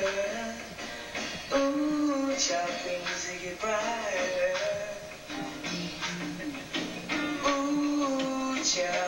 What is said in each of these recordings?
brighter. Ooh, child, things will get brighter. Ooh, child.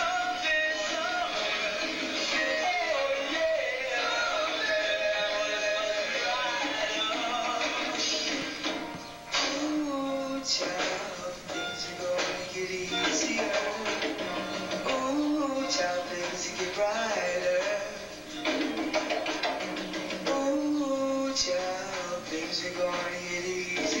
Things are gonna